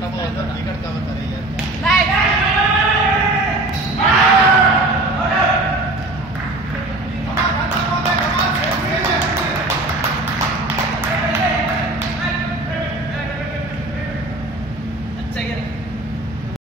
बिकट का बता रही है तो